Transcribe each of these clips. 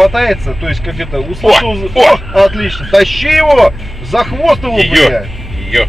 хватается, то есть как это, услышал, о, о, отлично, тащи его, за хвост его, ее, блядь. Ее.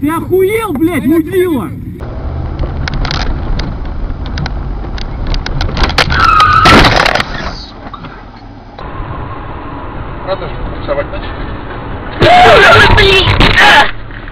Ты охуел, блядь, мудила! Надо же рисовать начали.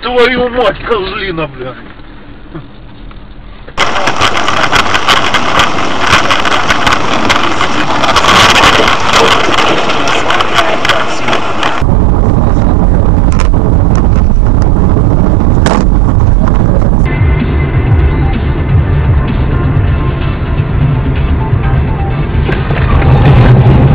Твою мать, козлина, блядь.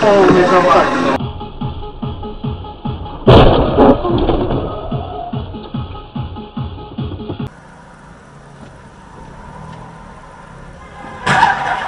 Полный контакт.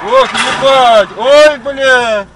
Ох, ебать! Ой, бля!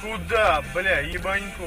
Куда, бля, ебанько?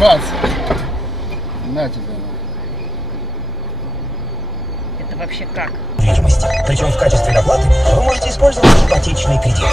Бац! На тебе. Это вообще как? недвижимости. Причем в качестве доплаты вы можете использовать ипотечный кредит.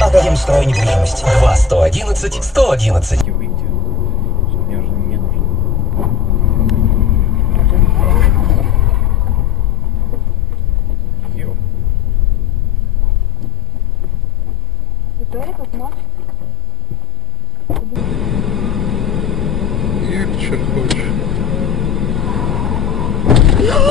Академстрой недвижимость. 2 111 111. Як хочеш.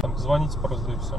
Там звоните просто и все.